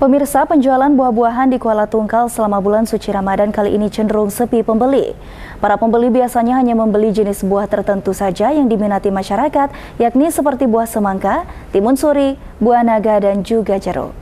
Pemirsa, penjualan buah-buahan di Kuala Tungkal selama bulan suci Ramadan kali ini cenderung sepi pembeli. Para pembeli biasanya hanya membeli jenis buah tertentu saja yang diminati masyarakat, yakni seperti buah semangka, timun suri, buah naga, dan juga jeruk.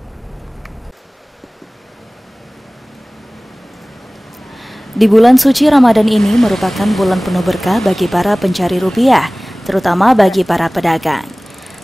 Di bulan suci Ramadan ini merupakan bulan penuh berkah bagi para pencari rupiah, terutama bagi para pedagang.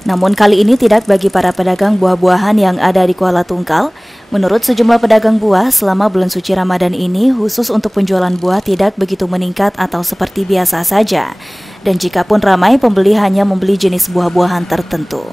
Namun kali ini tidak bagi para pedagang buah-buahan yang ada di Kuala Tungkal. Menurut sejumlah pedagang buah, selama bulan suci Ramadan ini khusus untuk penjualan buah tidak begitu meningkat atau seperti biasa saja. Dan jika pun ramai, pembeli hanya membeli jenis buah-buahan tertentu.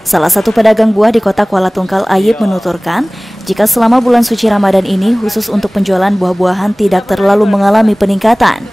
Salah satu pedagang buah di kota Kuala Tungkal Ayib menuturkan, jika selama bulan suci Ramadan ini khusus untuk penjualan buah-buahan tidak terlalu mengalami peningkatan.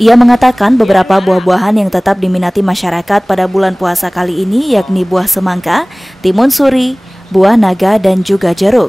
Ia mengatakan beberapa buah-buahan yang tetap diminati masyarakat pada bulan puasa kali ini yakni buah semangka, timun suri, buah naga, dan juga jeruk.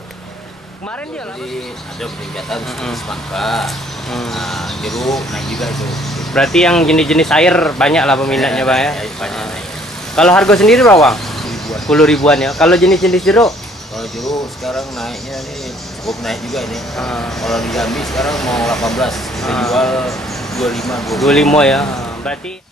Kemarin dia lah. ada peningkatan hmm. semangka, hmm. nah, jeruk naik juga itu. Berarti yang jenis-jenis air banyak lah peminatnya bang ya? ya banyak, hmm. Kalau harga sendiri berapa bang? Puluh ribuan ya. Kalau jenis-jenis jeruk? Kalau jeruk sekarang naiknya nih cukup naik juga ini. Hmm. Kalau di Jambi sekarang mau 18, kita hmm. jual 25, 25 ya. Berarti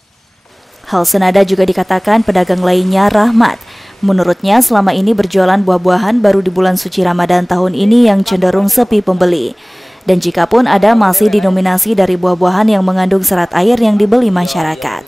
Hal senada juga dikatakan pedagang lainnya Rahmat. Menurutnya selama ini berjualan buah-buahan baru di bulan suci Ramadan tahun ini yang cenderung sepi pembeli. Dan jika pun ada masih dinominasi dari buah-buahan yang mengandung serat air yang dibeli masyarakat.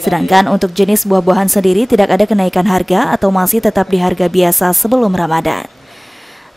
Sedangkan untuk jenis buah-buahan sendiri tidak ada kenaikan harga atau masih tetap di harga biasa sebelum Ramadan.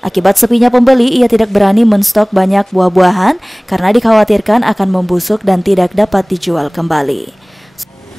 Akibat sepinya pembeli, ia tidak berani menstok banyak buah-buahan karena dikhawatirkan akan membusuk dan tidak dapat dijual kembali.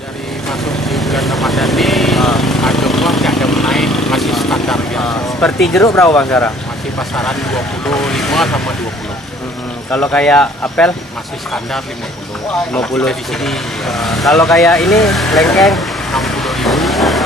Dari masuk di bulan Ramadan ini, uh, harga buah tidak ada menaik, masih standar biasa. Uh, seperti jeruk berapa bang sekarang? Masih pasaran 25 sama 20. Hmm, kalau kayak apel? Masih standar 50. 50 di sini. Uh, kalau kayak ini lengkeng? 60 ribu,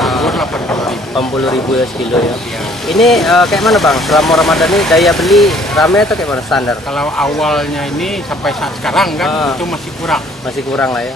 uh, 80 ribu. 80 ribu ya sekilo ya. ya. Ini uh, kayak mana bang? Selama Ramadan ini daya beli rame atau kayak mana standar? Kalau awalnya ini sampai saat sekarang kan uh, itu masih kurang. Masih kurang lah ya.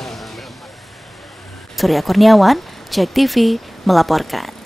Surya Kurniawan, Cek TV melaporkan.